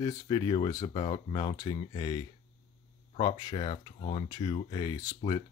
This video is about mounting a prop shaft onto a split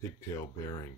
pigtail bearing.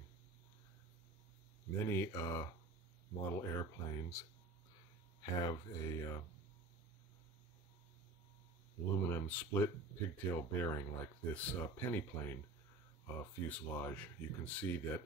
Many uh, model airplanes have a uh, aluminum split pigtail bearing like this uh, penny plane uh, fuselage. You can see that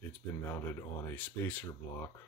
it's been mounted on a spacer block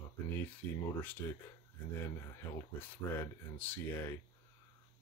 uh, beneath the motor stick and then held with thread and CA.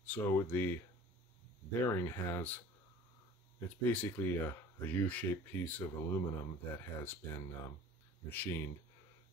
So the bearing has, it's basically a a U-shaped piece of aluminum that has been um, machined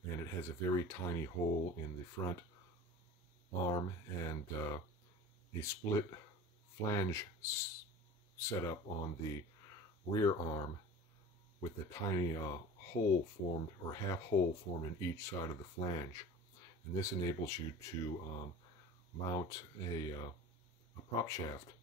and it has a very tiny hole in the front arm and uh, a split flange set up on the rear arm with a tiny uh, hole formed or half hole formed in each side of the flange and this enables you to um, mount a, uh, a prop shaft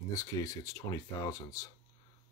in this case it's 20 thousandths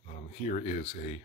um, here is a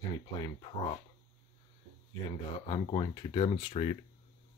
penny plane prop and uh, I'm going to demonstrate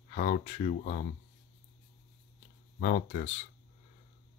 how to um, mount this.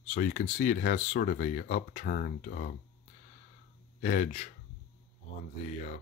So you can see it has sort of a upturned um, edge on the uh,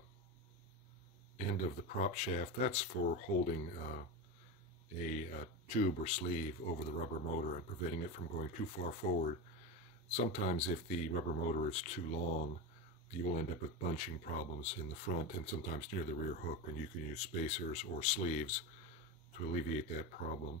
end of the prop shaft. That's for holding uh, tube or sleeve over the rubber motor and preventing it from going too far forward. Sometimes if the rubber motor is too long, you will end up with bunching problems in the front and sometimes near the rear hook, and you can use spacers or sleeves to alleviate that problem.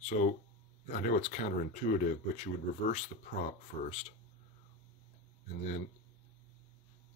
So I know it's counterintuitive, but you would reverse the prop first and then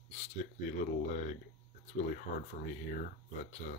stick the little leg. It's really hard for me here, but uh,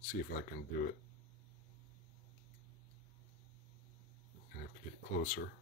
see if I can do it. I have to get closer.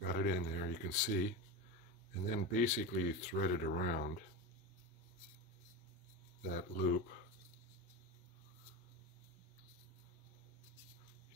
got it in there, you can see, and then basically thread it around that loop.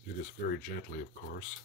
Do this very gently, of course.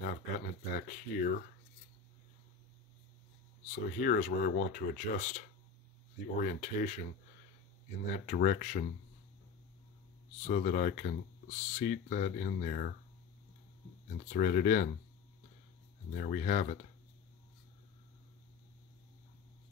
Now I've gotten it back here. So here is where I want to adjust the orientation in that direction so that I can seat that in there and thread it in. And there we have it.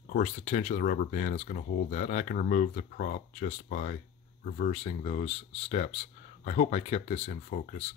Of course, the tension of the rubber band is going to hold that. I can remove the prop just by reversing those steps. I hope I kept this in focus.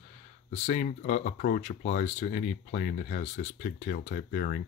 The same uh, approach applies to any plane that has this pigtail type bearing.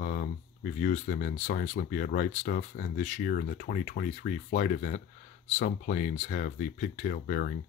Um, we've used them in Science Olympiad Wright stuff, and this year in the 2023 flight event, some planes have the pigtail bearing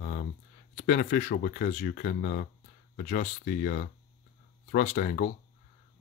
um, it's beneficial because you can uh, adjust the uh, thrust angle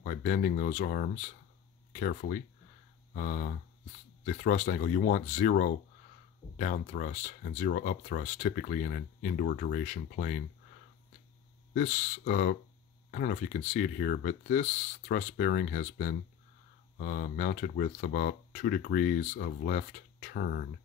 by bending those arms carefully. Uh, the thrust angle, you want zero down thrust and zero up thrust typically in an indoor duration plane. This, uh, I don't know if you can see it here, but this thrust bearing has been uh, mounted with about two degrees of left turn.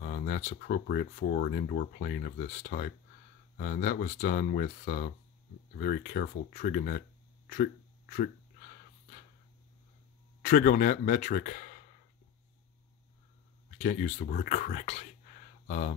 Uh, and that's appropriate for an indoor plane of this type. Uh, and that was done with uh, very careful trigonet, tri, tri, trigonometric, I can't use the word correctly. Uh,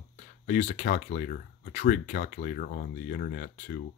I used a calculator, a trig calculator on the internet to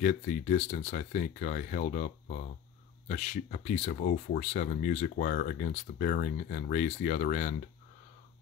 get the distance. I think I held up uh, a, a, piece of 047 music wire against the bearing and raised the other end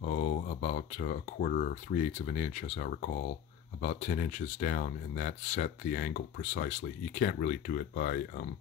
oh, about uh, a quarter or three eighths of an inch, as I recall, about 10 inches down, and that set the angle precisely. You can't really do it by um,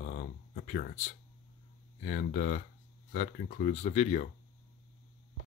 um, appearance. And uh, that concludes the video.